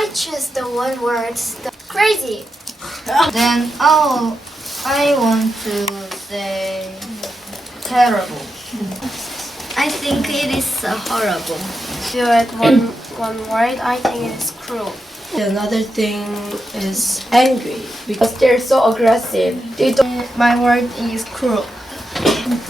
I choose the one word crazy. then oh, I want to say terrible. I think it is horrible. Do it one one word. I think it is cruel. Another thing is angry because they're so aggressive. They don't. My word is cruel.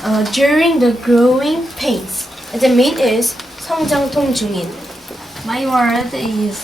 Uh, during the growing pains, the mean is 성장통 중인. My word is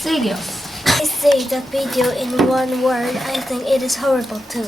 serious. I say the video in one word. I think it is horrible too.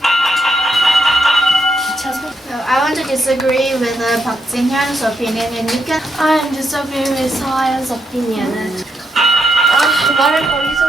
I want to disagree with uh, Park Jin-hyun's opinion and you can I'm disagreeing with Sohail's opinion. 아, 말을 거기서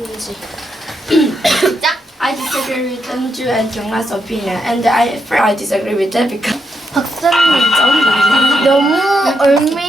music. I disagree with Eunju and Jungha's opinion and I I disagree with that because 박사님 너무 얼매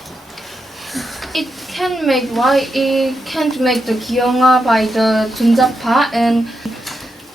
it can make why it can't make the Gyeongha by the Junjapa and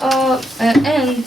uh, uh and, uh, the,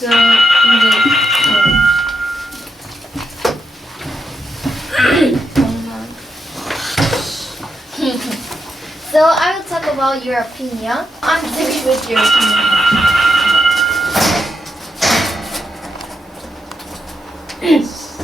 so I will talk about your opinion. I'm sick with your opinion.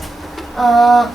uh,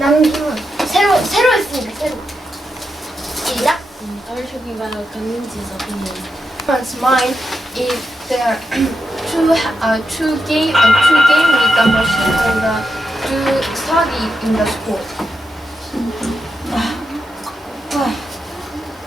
남기면 새로 새로 했으니까 새로. 시작. Are you talking about conveniences of Indians? Friends mine if there are two uh, two game and uh, two game with the machine and uh, to study in the school.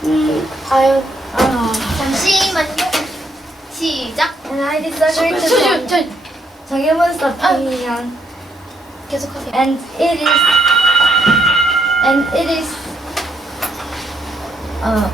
음, 아유, 아. 잠시만요. 시작. And I decided to 저, 저, 저. 정해본 서핑이랑 계속하세요. And it is and it is 어,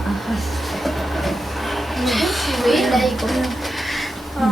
왜나 이거?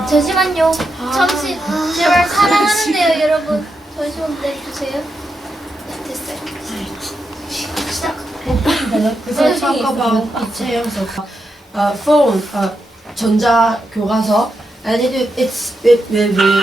잠시만요. 아. 잠시 아. 제발 사랑하는데요, 여러분. 잠시만 내주세요. 됐어요. 그래서 잠깐만 이채영서 전자 교과서 and it it's it will be very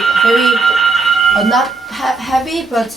uh, not he- heavy but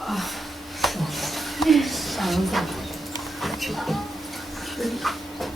uh,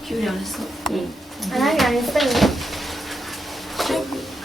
교리안했어? 응. 만약에 안 했어요.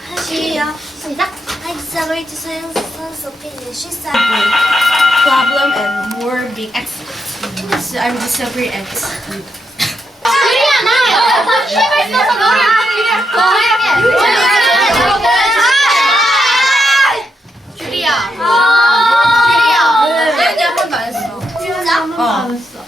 할게요. she's a problem and more big X. So I'm discovery X. 교리야 나! 했어.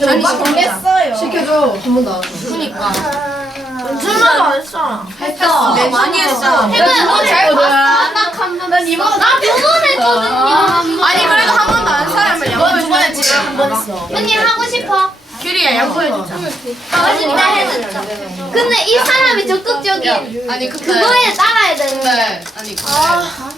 자기 정했어요. 시켜줘. 한 번도 안어 그니까. 준아도 안 그러니까. 했어. 했어. 네, 많이 어, 했어. 어. 해가 너잘 어, 봤어. 난 이모 나 도전했거든요. 아. 아니 그래도 한 번도 안 사람을 양보해 주지. 지금 한번 했어. 언니 하고 싶어. 규리야 양보해 주자. 어진다 해줬죠. 근데 이 사람이 적극적인 아니 그거에 따라야 되는데. 네. 아니. 아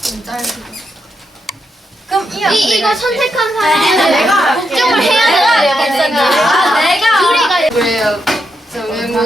진짜. 이 이거 선택한 사람은 내가 걱정을 해야 되는 내가 내가 우리가 왜요? 저 외모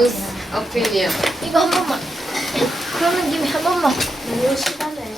어필이요. 이거 한 번만. 그러는 김에 한 번만. 너무 시간에.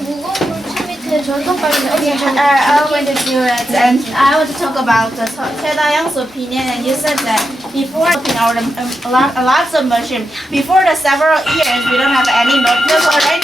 무거운 물체 밑에 전선까지 I want to do it and I want to talk about the Teda Yang's opinion and you said that before our a lot of machine before the several years we don't have any notebook right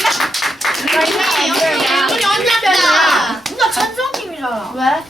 now. Right now. 천성님이잖아. 왜?